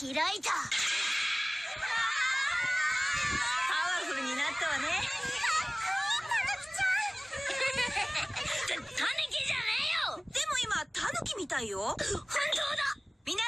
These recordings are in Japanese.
開いた。パワフルになったわね。タヌキじゃねえよ。でも今タヌキみたいよ。本当だ。みんな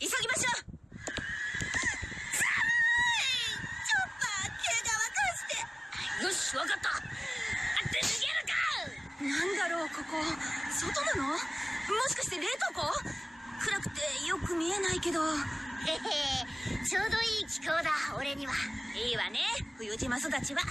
急ぎましょう。よしわかった。出逃げるか。なんだろうここ。外なの？もしかして冷凍庫？暗くてよく見えないけど ちょうどいい気候だ俺には。いいわね冬島育ちは。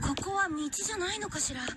ここは道じゃないのかしら。暗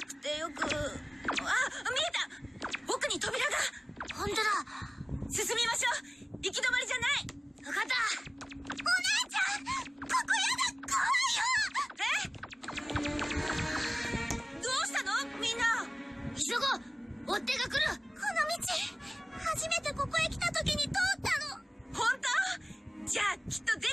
くてよく。あ見えた。奥に扉が。本当だ。進みましょう。行き止まりじゃない。わかった。お姉ちゃんここやだ怖いよ。え？どうしたの？みんな。急ごう。追っ手が来る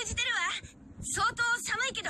通じてるわ。相当寒いけど。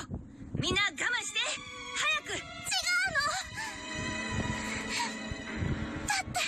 みんな我慢して。早く。違うの。だって。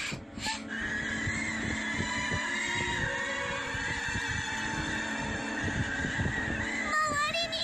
周りに。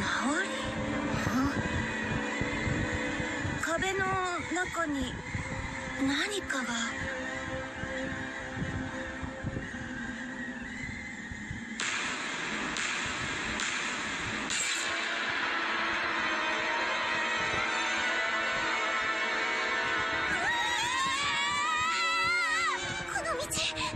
周り？壁の中に何かが